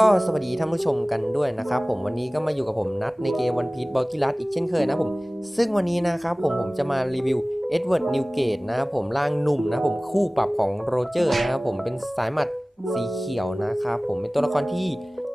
ก็สวัสดีท่านผู้ชมกันด้วยนะครับผมวันนี้ก็มาอยู่กับผมนัดในเกมวันพี e บอลกิลัสอีกเช่นเคยนะผมซึ่งวันนี้นะครับผมผมจะมารีวิวเอ็ดเวิร์ดนิวเกตนะครับผมร่างหนุ่มนะผมคู่ปรับของโรเจอร์นะครับผมเป็นสายหมัด สีเขียวนะครับผมเป็นตัวละครที่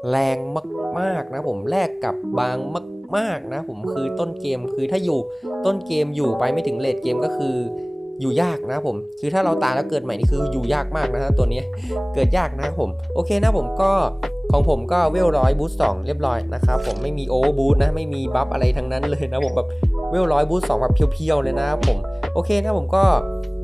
แรงมากๆนะผมแลกกับบางมากๆนะผมคือต้นเกมคือถ้าอยู่ต้นเกมอยู่ไปไม่ถึงเลดเกมก็คืออยู่ยากนะผม คือถ้าเราตายแล้วเกิดใหม่นี่คืออยู่ยากมากนะฮะตัวนี้เกิดยากนะครับผม โอเคนะผมก็ของผมก็เวลร้อยบูสต์สองเรียบร้อยนะครับผมไม่มีโอเวอร์บูสนะไม่มีบัฟอะไรทั้งนั้นเลยนะผมแบบเวลร้อยบูสต์สองแบบเพียวๆเลยนะครับผม โอเคนะผมก็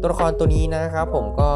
ตัวละครตัวนี้นะครับผมก็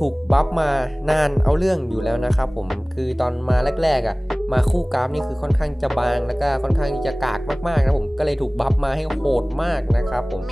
ถูกบัฟมานานเอาเรื่องอยู่แล้วนะครับผมคือตอนมาแรกๆอะมาคู่กราฟนี่คือค่อนข้างจะบางแล้วก็ค่อนข้างจะกากมากๆนะผมก็เลยถูกบัฟมาให้โหดมากนะครับผม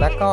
แล้วก็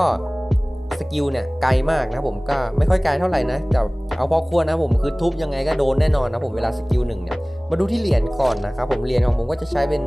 สกิลเนี่ยไกลมากนะผมก็ไม่ค่อยไกลเท่าไหร่นะแต่เอาพอควรนะผมคือทุบยังไงก็โดนแน่นอนนะผมเวลาสกิลหนึ่งเนี่ยมาดูที่เหรียญก่อนนะครับผมเหรียญของผมก็จะใช้เป็น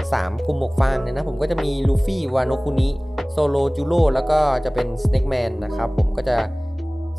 3กลุ่มหมวกฟางเนี่ยนะผมก็จะมีลูฟี่วานโนคุนิโซโลจูโร่แล้วก็จะเป็นสเน็กแมนนะครับผมก็จะ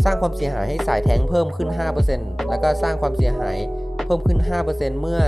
สร้างความเสียหายให้สายแทงเพิ่มขึ้น 5%แล้วก็สร้างความเสียหายเพิ่มขึ้น 5%เมื่อ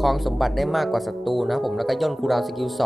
ครองสมบัติได้มากกว่าศัตรูนะผมแล้วก็ย่นคูดาวสกิล 2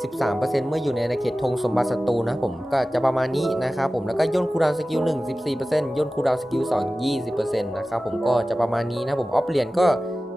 13%เมื่ออยู่ในอาณาเขตธงสมบัติศัตรูนะผมก็จะประมาณนี้นะครับผมแล้วก็ย่นคูดาวสกิล 1 14%ย่นคูดาวสกิล 2 20%นะครับผมก็จะประมาณนี้นะผมออฟเหรียญก็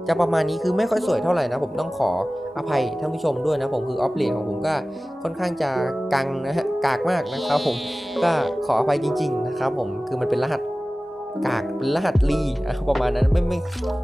จะประมาณนี้คือไม่ค่อยสวยเท่าไหร่นะ ผมต้องขออภัยท่านผู้ชมด้วยนะ ผมคือออฟเหรียญของผมก็ค่อนข้างจะกังนะฮะกากมากนะครับผมก็ขออภัยจริง ๆ นะครับผมคือมันเป็นรหัสกากเป็นรหัสรีอะประมาณนั้นไม่ไม่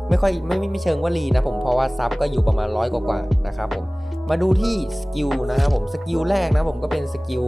ไม่ค่อยไม่ไม่ไม่เชิงว่ารีนะผมเพราะว่าซับก็อยู่ประมาณร้อยกว่าๆนะครับผมมาดูที่สกิลนะครับผมสกิลแรกนะผมก็เป็นสกิล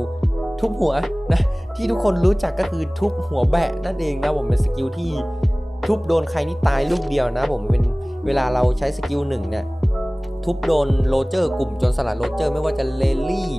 ทุบหัวนะที่ทุกคนรู้จักก็คือทุบหัวแบะนั่นเองนะผมเป็นสกิลที่ ทุบโดนใครนี่ตายลูกเดียวนะผมเป็นเวลาเราใช้สกิลหนึ่งเนี่ยทุบโดนโรเจอร์กลุ่มจนสลัดโรเจอร์ ไม่ว่าจะเลลี่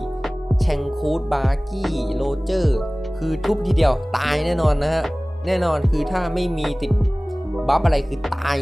แชงคูดบาร์กี้โรเจอร์ คือทุบทีเดียวตายแน่นอนนะฮะแน่นอนคือถ้าไม่มีติดบัฟอะไรคือตาย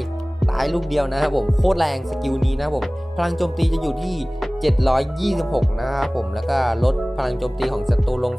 ตายลูกเดียวนะครับผมโคตรแรงสกิลนี้นะครับผมพลังโจมตีจะอยู่ที่ 726 นะครับผมแล้วก็ลดพลังโจมตีของศัตรูลง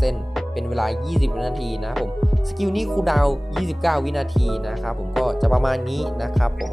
30%เป็นเวลา 20วินาทีนะครับผม สกิลนี้คูลดาว 29 วินาทีนะครับผมก็จะประมาณนี้นะครับผม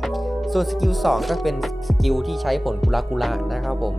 ส่วนสกิล2ก็เป็นสกิลที่ใช้ผลกุลากุละนะครับผม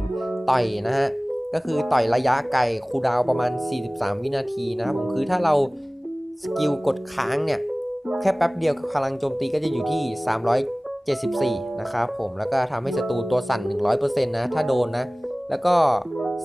ต่อยนะฮะก็คือต่อยระยะไกลคูดาวประมาณ 43 วินาทีนะครับผมคือถ้าเราสกิลกดค้างเนี่ย แค่แป๊บเดียวพลังโจมตีก็จะอยู่ที่ 374 นะครับผมแล้วก็ทำให้ศัตรูตัวสั่น 100%นะถ้าโดนนะ แล้วก็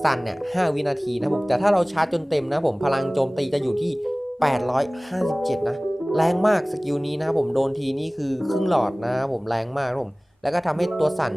สั่นเนี่ย 5 วินาทีนะผมแต่ถ้าเราชาร์จจนเต็มนะผมพลังโจมตีจะอยู่ที่ 857 นะ แรงมากสกิลนี้นะผมโดนทีนี่คือครึ่งหลอดนะผมแรงมากนะผม แล้วก็ทำให้ตัวสั่น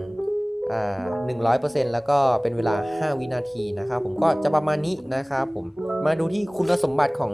อ่า100%แล้วก็เป็นเวลา 5 วินาทีนะครับผมก็จะประมาณนี้นะครับผมมาดูที่คุณสมบัติของ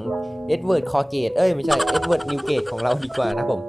เอ็ดเวิร์ดคอเกตเอ้ยไม่ใช่เอ็ดเวิร์ดนิวเกตของเราดีกว่านะผม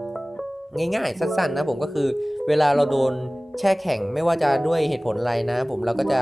ง่ายๆ สั้นๆนะผมก็คือเวลาเราโดนแช่แข็งไม่ว่าจะด้วยเหตุผลอะไรนะผมเราก็จะ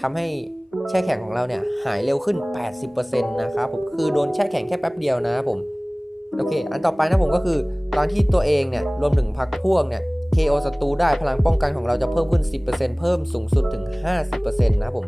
ทำให้ แช่แข็งของเราเนี่ยหายเร็วขึ้น 80%นะครับผมคือโดนแช่แข็งแค่แป๊บเดียวนะผมโอเค อันต่อไปนะผมก็คือตอนที่ตัวเองเนี่ยรวมถึงพักพวกเนี่ย KO ศัตรูได้พลังป้องกันของเราจะเพิ่มขึ้น 10%เพิ่มสูงสุดถึง 50%นะผม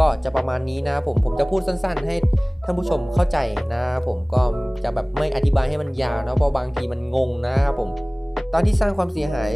ก็จะประมาณนี้นะผมผมจะพูดสั้นๆ ให้ท่านผู้ชมเข้าใจนะผมก็จะแบบไม่อธิบายให้มันยาวนะเพราะบางทีมันงงนะครับผมตอนที่สร้างความเสียหาย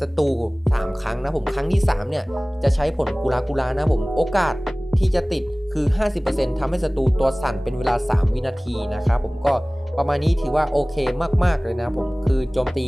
ศัตรู3ครั้งนะผมครั้งที่ 3 เนี่ยจะใช้ผลกุลากุลานะผมโอกาส ที่จะติดคือ 50%ทำให้ศัตรูตัวสั่นเป็นเวลา 3 วินาทีนะครับผมก็ประมาณนี้ถือว่าโอเคมากๆเลยนะผมคือโจมตี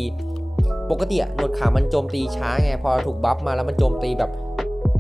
ปกติหนวดขาวมันโจมตีช้าไงพอถูกบัฟมาแล้วมันโจมตีแบบ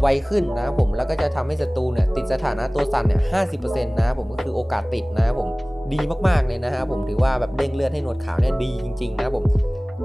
ไวขึ้นนะผมแล้วก็จะทำให้ศัตรูเนี่ยติดสถานะตัวสั่นเนี่ย50%นะครับผมก็คือโอกาสติดนะผมดีมากๆเลยนะครับผมถือว่าแบบเด้งเลือดให้หนวดขาวเนี่ยดีจริงๆนะผม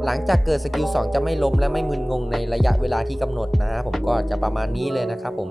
หลังจากเกิดสกิล2จะไม่ล้มและไม่มึนงงในระยะเวลาที่กำหนดนะครับผมก็จะประมาณนี้เลยนะครับผม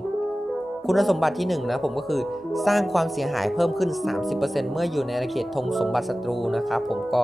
คุณสมบัติที่1นะผมก็คือสร้างความเสียหายเพิ่มขึ้น 30%เมื่ออยู่ในอาณาเขตธงสมบัติศัตรูนะครับผมก็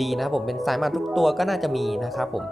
ดีนะผมเป็นสายมาทุกตัวก็น่าจะมีนะครับผม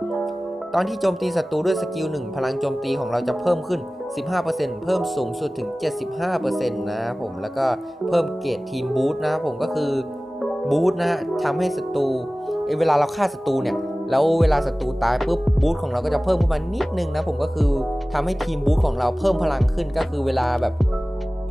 ตอนที่โจมตีศัตรูด้วยสกิล1พลังโจมตีของเราจะเพิ่มขึ้น 15%เพิ่มสูงสุดถึง 75%นะครับผมแล้วก็เพิ่มเกรดทีมบูสต์นะผมก็คือบูสต์นะทำให้ศัตรูเอ้ยเวลาเราฆ่าศัตรูเนี่ยแล้วเวลาศัตรูตายปุ๊บบูทของเราก็จะเพิ่มขึ้นมานิดนึงนะผมก็คือ ทำให้ทีมบูทของเราเพิ่มพลังขึ้นก็คือเวลาแบบ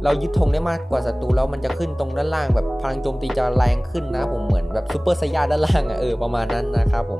เรายึดธงได้มากกว่าศัตรูแล้วมันจะขึ้นตรงด้านล่างแบบพลังโจมตีจะแรงขึ้นนะ ผมเหมือนแบบซูเปอร์ไซยาด้านล่างอะเออประมาณนั้นนะครับผม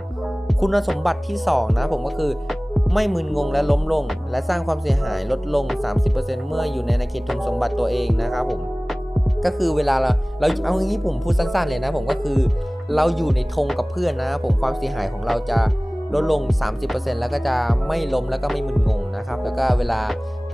คุณสมบัติที่สองนะผมก็คือไม่มึนงงและล้มลง และสร้างความเสียหายลดลง 30%เมื่ออยู่ในอาณาเขตทุนสมบัติตัวเองนะครับผมก็คือเวลาเราเราเอาอย่างนี้ผมพูดสั้นๆเลยนะ ผมก็คือเราอยู่ในธงกับเพื่อนนะ ผมความเสียหายของเราจะลดลง 30%แล้วก็จะไม่ล้มแล้วก็ไม่มึนงง นะครับ แล้วก็เวลา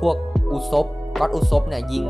พวกอุซบก็อดอุซบเนี่ยยิง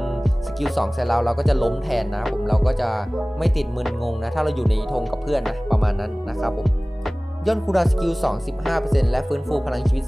สกิล2ใส่เราเราก็จะล้มแทนนะผมเราก็จะไม่ติดมึนงงนะ ถ้าเราอยู่ในธงกับเพื่อนนะประมาณนั้นนะครับผมย่นคูดาสกิล2 15%และฟื้นฟูพลังชีวิต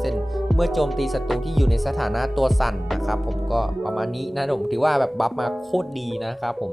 15%เมื่อโจมตีศัตรูที่อยู่ในสถานะตัวสั่นนะครับผมก็ประมาณนี้นะผมถือว่าแบบบัฟมาโคตรดีนะครับผม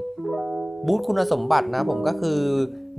บูทคุณสมบัตินะผมก็คือ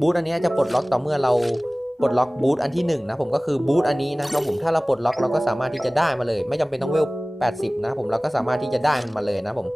บูทอันนี้จะปลดล็อกต่อเมื่อเรา ปลดล็อกบูทอันที่1นะผมก็คือบูทอันนี้นะครับผมถ้าเราปลดล็อกเราก็สามารถที่จะได้มาเลย ไม่จำเป็นต้องเวล80 นะผมเราก็สามารถที่จะได้มันมาเลยนะผม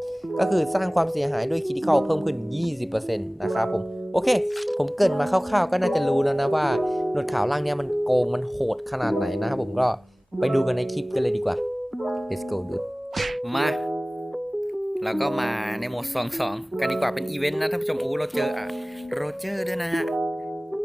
ก็คือสร้างความเสียหายด้วยคิด i ค a l เพิ่มขึ้น 20%นะครับผมโอเค ผมเกินมาคร่าวๆ ก็น่าจะรู้แล้วนะว่าหนวดขาวล่างเนี้ยมันโกงมันโหดขนาดไหนนะครับผมก็ไปดูกันในคลิปกันเลยดีกว่า let's go dude มาแล้วก็มาในโหมด2 2กันดีกว่าเป็นอีเวนต์นะท่านผู้ชมอู้เราเจออะโรเจอร์ด้วยนะฮะ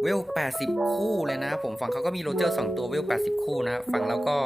เวล 80 คู่เลยนะผมฝั่งเขาก็มีโรเจอร์ 2 ตัวเวล 80 คู่นะฝั่งเราก็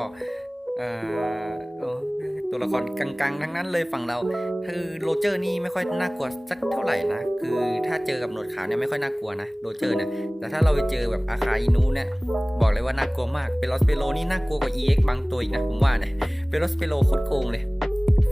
ตัวละครกลางๆ ทั้งนั้นเลยฝั่งเรา คือโรเจอร์นี่ไม่ค่อยน่ากลัวสักเท่าไหร่นะ คือถ้าเจอกับหนวดขาวเนี่ยไม่ค่อยน่ากลัวนะโรเจอร์เนี่ยแต่ถ้าเราไปเจอแบบอาคาอินูเนี่ยบอกเลยว่าน่ากลัวมากเปโลสเปโลนี่น่ากลัวกว่า EX บางตัวอีกนะผมว่าเนี่ยเปโลสเปโลโคตรโกงเลย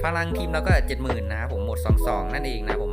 พลังทีมเราก็เจ็ดหมื่นนะครับผมหมดสองสองนั่นเองนะผม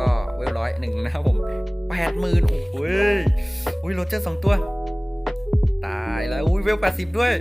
ก็เวลร้อยหนึ่งนะครับผม แปดหมื่นโอ้โหยอุ้ยโรเจอร์สองตัว ตายแล้ว อุ้ยเวลแปดสิบด้วย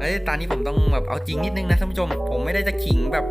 เอ้ตอนนี้ผมต้องแบบเอาจริงนิดนึงนะท่านผู้ชม ผมไม่ได้จะขิงแบบ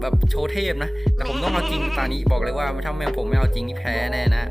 แบบโชว์เทพนะ แต่ผมต้องเอาจริงตอนนี้บอกเลยว่าถ้าแม่ผมไม่เอาจริงนี่แพ้แน่นะ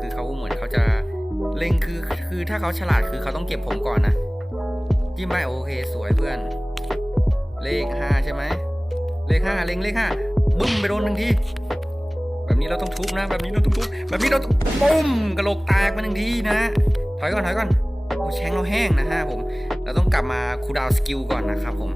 คือเขาเหมือนเขาจะเล็งคือคือถ้าเขาฉลาดคือเขาต้องเก็บผมก่อนนะจิ้มไม่โอเคสวยเพื่อน เลขห้าใช่ไหมเลขห้าเล็งเลขห้าบึ้มไปโดนหนึ่งที นี้เราต้องทุบนะ แบบนี้เราต้องทุบแบบนี้เราต้องปุ้มกระโหลกแตกมาหนึ่งทีนะ ถอยก่อนถอยก่อนโอ้แชงเราแห้งนะฮะผม เราต้องกลับมาคูดาวสกิลก่อนนะครับผม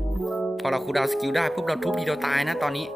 พอเราคูดาวสกิลได้ปุ๊บเราทุบทีเดียวตายนะตอนนี้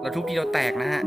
เราทุบทีเดียวแตกนะฮะ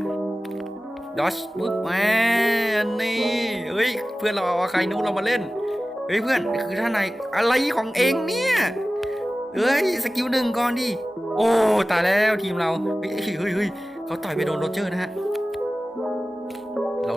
ดอชปุ๊บแหมนนี่เฮ้ย เพื่อนเราเอาใครนู้นเรามาเล่นเฮ้ยเพื่อนคือท่านายอะไรของเองเนี่ยเฮ้ยสกิลหนึ่งก่อนดิโอ้ตายแล้วทีมเราเฮ้ยเฮ้ยเฮ้ยเฮ้ยเขาต่อยไปโดนโรเจอร์นะฮะ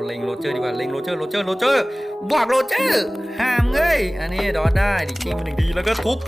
เล็งโรเจอร์ดีกว่าเล็งโรเจอร์โรเจอร์โรเจอร์บอกโรเจอร์ห้ามเงยอันนี้ดอดได้ดิจิ้มไปหนึ่งทีแล้วก็ทุบ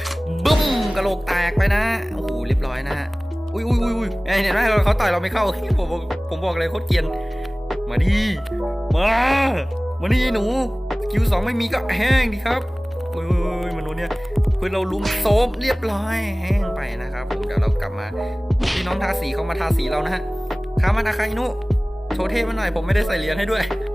บึ้มกระโหลกแตกไปนะโอ้โหเรียบร้อยนะฮะอุ้ยอุ้ยอุ้ยอุ้ยเอ้ยเห็นไหมเขาต่อยเราไม่เข้าผมบอกผมบอกเลยโคตรเกียนมาดิมามาดิหนูสกิลสองไม่มีก็แห้งดิครับโอ้ยมนุษย์เนี่ยเพื่อนเราลุมโซมเรียบร้อยแห้งไปนะครับผมเดี๋ยวเรากลับมาพี่น้องทาสีเขามาทาสีเรานะฮะขามันอาคาอินุ โชว์เทพมาหน่อย ผมไม่ได้ใส่เหรียญให้ด้วย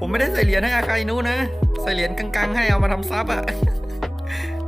ผมไม่ได้ใส่เหรียญให้อาคาอินุนะ ใส่เหรียญกลางๆ ให้เอามาทำซับอะ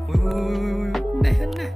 อุ้ยแน่นนะ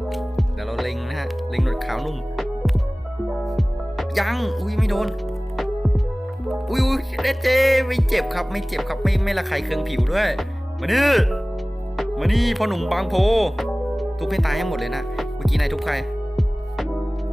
เดี๋ยวเราเล็งนะฮะ เล็งหนวดขาวนุ่ม ยัง อุ้ยไม่โดน อุ้ยอุ้ยเดเจไม่เจ็บครับ ไม่เจ็บครับ ไม่ไม่ระคายเคืองผิวด้วย มาดิมานี่พ่อหนุ่มบางโพ ทุบให้ตายให้หมดเลยนะ เมื่อกี้นายทุบใคร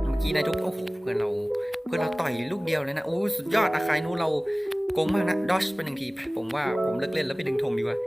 เมื่อกี้นายทุบ โอ้โห เพื่อนเรา เพื่อนเราต่อยลูกเดียวเลยนะโอ้สุดยอดอาคายนู้นเราโกงมากนะดอชไปหนึ่งที ผมว่าผมเลิกเล่นแล้วไปดึงธงดีกว่า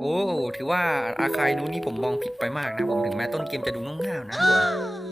โอ้ถือว่าอาคายนู้นนี่ผมมองผิดไปมากนะ ผมถึงแม้ต้นเกมจะดูง่าวๆนะ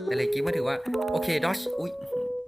แต่เลยเกมก็ถือว่าโอเคดอชอุ้ย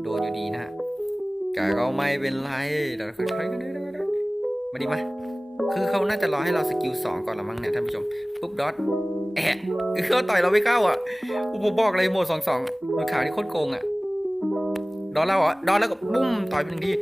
โดนอยู่ดีนะฮะกาก็ไม่เป็นไรเดี๋ยวเราค่อยๆกันได้มาดีมาคือเขาน่าจะรอให้เราสกิลสองก่อนละมั้งเนี่ยท่านผู้ชมปุ๊บดอทแอะเขาต่อยเราไม่เข้าอะอุปบอกเลยโหมดสองสองหนวดขาวนี่โคตรโกงอะ ดอทแล้วเหรอดอทแล้วก็บุ้มต่อยไปหนึ่งที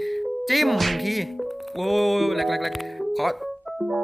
จิ้มหนึ่งทีโอ้ยแหลกแหลกขอ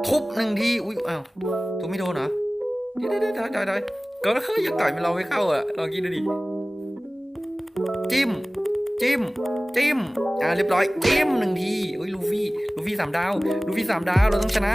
ทุบหนึ่งทีอุ้ยอ้าวทุบไม่โดนเหรอเดี๋ยวเดี๋ยวเดี๋ยวเดี๋ยวเดี๋ยวก็เขายังต่อยเราไม่เข้าอะลองคิดดูดิจิ้มจิ้มจิ้มอ่าเรียบร้อยจิ้มหนึ่งทีอุ้ยลูฟี่ลูฟี่สามดาวลูฟี่สามดาวเราต้องชนะ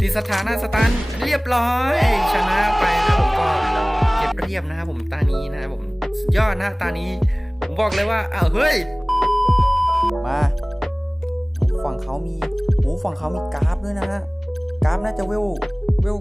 ตีสถานะสตันเรียบร้อย ชนะไปนะผมก็เก็บเรียบนะครับผมตานี้นะครับผมสุดยอดนะตานี้ บอกเลยว่าอ้าวเฮ้ย มาฝั่งเขามีโอ้ฝั่งเขามีกราฟด้วยนะฮะกราฟน่าจะเวลเวล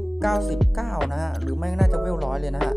99 นะฮะหรือไม่น่าจะเวลร้อยเลยนะฮะ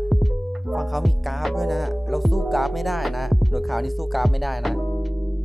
ฝั่งเขามีกราฟด้วยนะฮะเราสู้กราฟไม่ได้นะหนวดข่าวนี่สู้กราฟไม่ได้นะ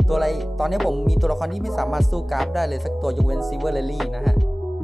ตัวอะไรตอนนี้ผมมีตัวละครที่ไม่สามารถสู้กราฟได้เลยสักตัวยกเว้นซิเวอร์เลลี่นะฮะ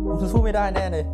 ผมสู้ไม่ได้แน่เลย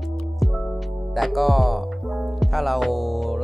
แต่ก็ถ้าเรา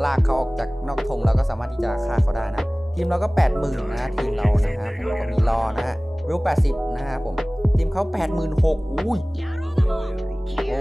ลากเขาออกจากนอกธงเราก็สามารถที่จะฆ่าเขาได้นะ ทีมเราก็8 0,000นนะทีมเรานะฮะผมก็มีรอนะฮะเวล80นะฮะผมทีมเขา86,000อุ้ย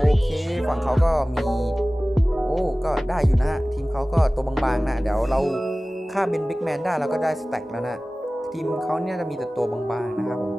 โอเคฝั่งเขาก็มี โอ้ก็ได้อยู่นะฮะทีมเขาก็ตัวบางๆนะเดี๋ยวเราฆ่าเบนบิ๊กแมนได้เราก็ได้สแต็กแล้วนะทีมเขาเนี่ยจะมีแต่ตัวบางๆนะครับผม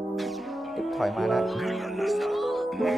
เดี๋ยวถอยมานะ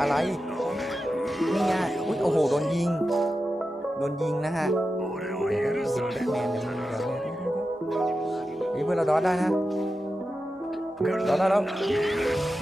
อะไรนี่ไงอุ้ยโอ้โหโดนยิงโดนยิงนะฮะเดี๋ยวนะเบนบิ๊กแมนเดี๋ย เราดอดได้นะดอดได้แล้ว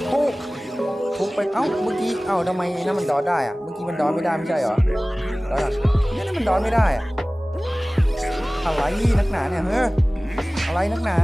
โอ้ทุบไปเอ้าเมื่อกี้เอ้าทำไมนั่นมันดอดได้อะเมื่อกี้มันดอดไม่ได้ไม่ใช่เหรอดอดอะเนี่ยนั่นมันดอดไม่ได้อะอะไรนักหนาเนี่ยเฮ้ยอะไรนักหนา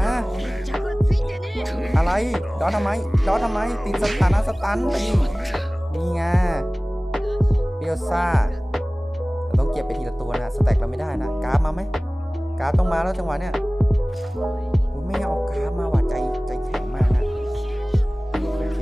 อะไรดอดทำไมดอดทำไมติดสถานะสตันไปนี่ไงเปียซ่าเราต้องเก็บไปทีละตัวนะสแต็กเราไม่ได้นะกราฟมาไหมกราฟต้องมาแล้วจังหวะเนี้ย ไม่เอากาฟมาว่ะใจใจแข็งมากนะโอเค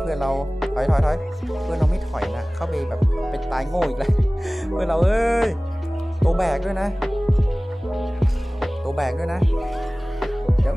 เพื่อนเราถอยถอยถอยเพื่อนเราไม่ถอยนะเข้าไปแบบเป็นตายโง่อีกแล้วเพื่อนเราเอ้ยตัวแบกด้วยนะ ตัวแบกด้วยนะเดี๋ยว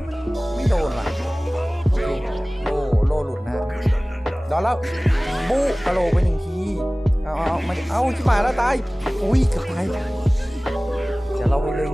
ไม่โดนว่ะโอเคโลโลหลุดนะฮะดอนแล้วบูกระโลไปหนึ่งทีเอาเอาเอามาเอาชิบหายแล้วตายอุ้ยเกือบตายเดี๋ยวเราไปเล็ง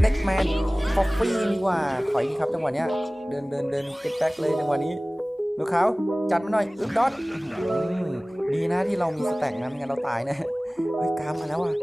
แน็คแมนคอฟฟี่ดีกว่าถอยดีครับจังหวะเนี้ยเดินเดินเดินเก็ตแบ็กเลยจังหวะนี้ดูเขาจัดมาหน่อยอึ๊บดอทดีนะที่เรามีสแต็กนะไม่งั้นเราตายแนะเฮ้ยกามมาแล้วอะ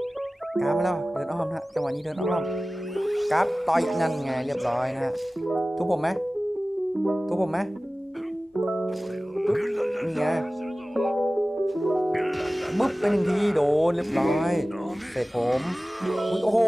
กามมาแล้วเดินอ้อมนะจังหวะนี้เดินอ้อมกราฟต่อยนั่นไงเรียบร้อยนะฮะทุบผมไหมทุบผมไหมนี่ไงมึบไปหนึ่งทีโดนเรียบร้อยเสร็จผมอุ๊ยโอ้โห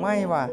ไม่ว่ะ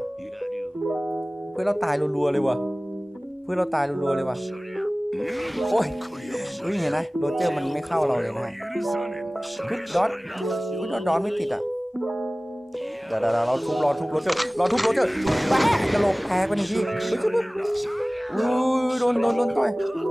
เพื่อนเราตายรัวๆเลยว่ะ เพื่อนเราตายรัวๆเลยว่ะ โอ้ยอุ้ยเห็นนะโรเจอร์มันไม่เข้าเราเลยนะฮะปึ๊บดอทอุ๊ยดอทดอทไม่ติดอะเดี๋ยวเดี๋ยวเราทุบรอทุบโรเจอร์รอทุบโรเจอร์แปะกระโหลกแตกไปหนึ่งทีปึ๊บปึ๊บอุ้ยโดนโดนโดนต่อย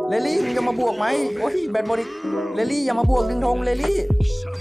เลลี่มึงจะมาบวกไหมโอ้ยแบนบอดี้เลลี่อย่ามาบวกดึงธงเลลี่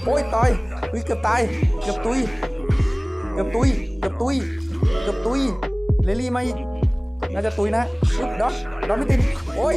โอ้ยต่อยเฮ้ยเกือบตายเกือบตุยเกือบตุย เกือบตุยเกือบตุยเลลี่มาอีกน่าจะตุยนะปึ๊บดอทดอทไม่ติดโอ้ย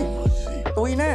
ตุยแน่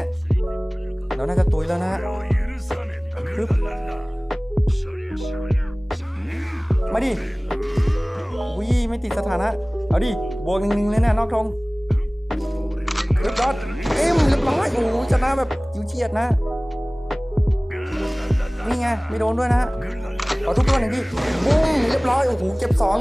เราน่าจะตุยแล้วนะฮะปึ๊บมาดิวิ่ไม่ติดสถานะ เอาดิบวกหนึ่งเลยนะนอกธงปึ๊บดอทเอ็มเรียบร้อยโอ้โหชนะแบบจิวเฉียดนะนี่ไงไม่โดนด้วยนะฮะ ขอทุกตัวหนึ่งทีบุ้งเรียบร้อย โอ้โห เก็บสอง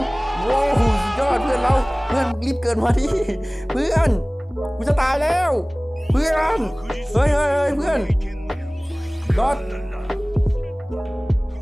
ว้าวยอดเพื่อนเรา เพื่อนรีบเกินมาที่เพื่อน กูจะตายแล้ว เพื่อน เฮ้ยเฮ้ยเฮ้ยเพื่อนดอท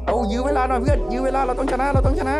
เอายื้อเวลาหน่อยเพื่อน ยื้อเวลา เราต้องชนะ เราต้องชนะ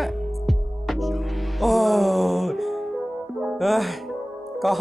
โอ้ยเอ้ยก็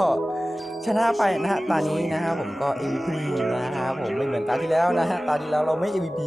ชนะไปนะฮะตานี้นะฮะผมก็ MVP นะฮะผมไม่เหมือนตาที่แล้วนะฮะตาที่แล้วเราไม่ MVP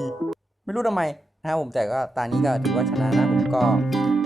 ไม่รู้ทำไม นะครับผมแต่ก็ตอนนี้ก็ถือว่าชนะนะผมก็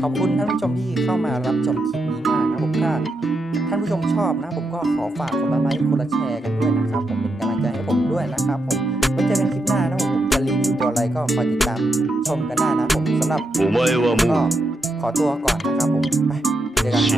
ขอบคุณท่านผู้ชมที่เข้ามารับชมคลิปนี้มากนะผมถ้าท่านผู้ชมชอบนะผมก็ขอฝากคนละไลค์คนละแชร์กันด้วยนะครับ ผมเป็นกำลังใจให้ผมด้วยนะครับผมไว้เจอกันคลิปหน้านะผมจะรีวิวตัวอะไรก็คอยติดตามชมกันได้นะผมสำหรับผมก็ขอตัวก่อนนะครับผมไปเจอกันครั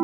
บ